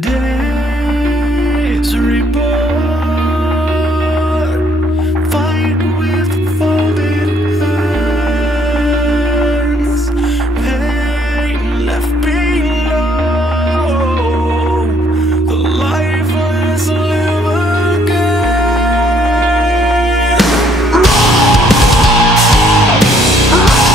Day